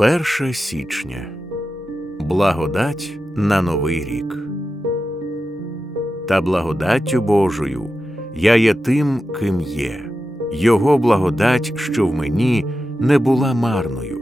1 січня Благодать на Новий рік. Та благодаттю Божою я є тим, ким є, Його благодать, що в мені, не була марною,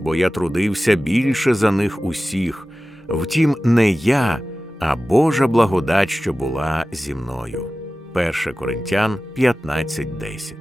бо я трудився більше за них усіх, втім, не я, а Божа благодать, що була зі мною. 1 Коринтян 15.10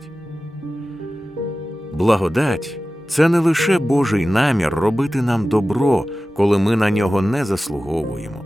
Благодать це не лише Божий намір робити нам добро, коли ми на нього не заслуговуємо.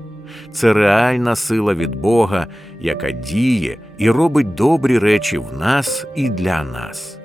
Це реальна сила від Бога, яка діє і робить добрі речі в нас і для нас.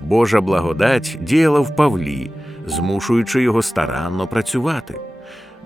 Божа благодать діяла в Павлі, змушуючи його старанно працювати.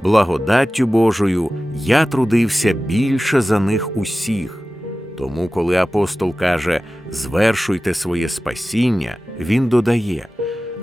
Благодаттю Божою я трудився більше за них усіх. Тому, коли апостол каже звершуйте своє спасіння, він додає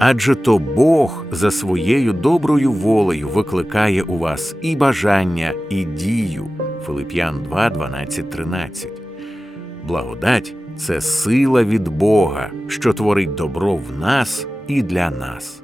адже то Бог за своєю доброю волею викликає у вас і бажання, і дію. Филип'ян 2, 12, 13. Благодать це сила від Бога, що творить добро в нас і для нас.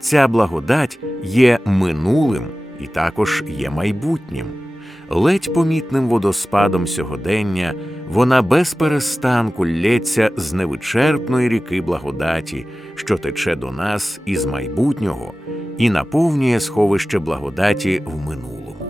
Ця благодать є минулим і також є майбутнім. Ледь помітним водоспадом сьогодення вона без перестанку лється з невичерпної ріки благодаті, що тече до нас із майбутнього і наповнює сховище благодаті в минулому.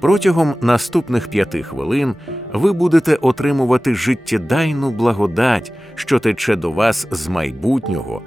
Протягом наступних п'яти хвилин ви будете отримувати життєдайну благодать, що тече до вас з майбутнього,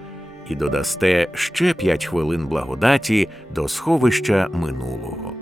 і додасте ще п'ять хвилин благодаті до сховища минулого.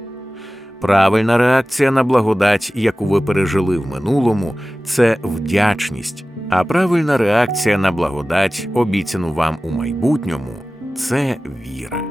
Правильна реакція на благодать, яку ви пережили в минулому, це вдячність, а правильна реакція на благодать, обіцяну вам у майбутньому, це віра.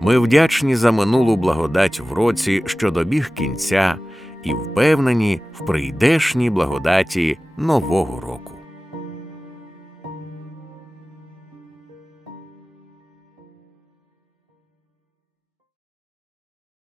Ми вдячні за минулу благодать в році, що добіг кінця, і впевнені в прийдешній благодаті нового року.